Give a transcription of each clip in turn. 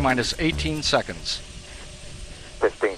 minus 18 seconds. 15.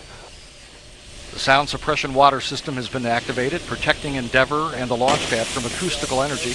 The sound suppression water system has been activated, protecting Endeavour and the launch pad from acoustical energy.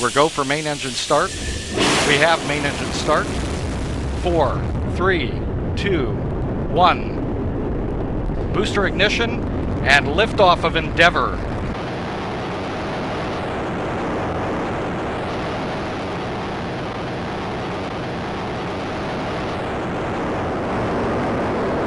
We're go for main engine start. We have main engine start. Four, three, two, one. Booster ignition and liftoff of Endeavour.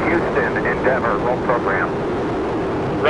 Houston, Endeavour, roll program.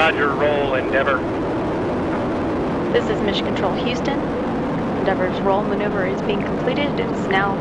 Roger, roll, Endeavour. This is Mission Control Houston. Endeavour's roll maneuver is being completed. It is now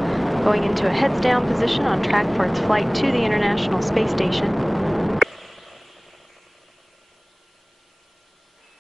going into a heads down position on track for its flight to the International Space Station.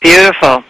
Beautiful.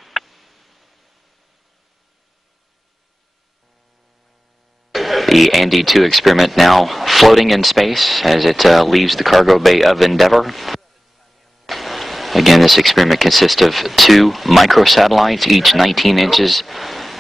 The ANDE 2 experiment now floating in space as it uh, leaves the cargo bay of Endeavour. Again, this experiment consists of two microsatellites, each 19 inches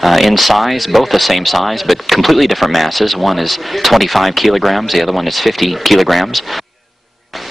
uh, in size, both the same size, but completely different masses. One is 25 kilograms, the other one is 50 kilograms.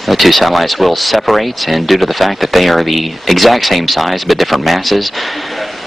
The two satellites will separate, and due to the fact that they are the exact same size but different masses,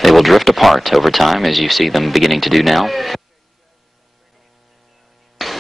they will drift apart over time, as you see them beginning to do now.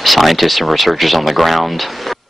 Scientists and researchers on the ground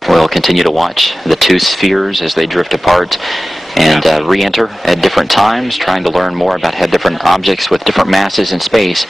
will continue to watch the two spheres as they drift apart and uh, re-enter at different times, trying to learn more about how different objects with different masses in space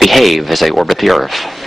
behave as they orbit the Earth.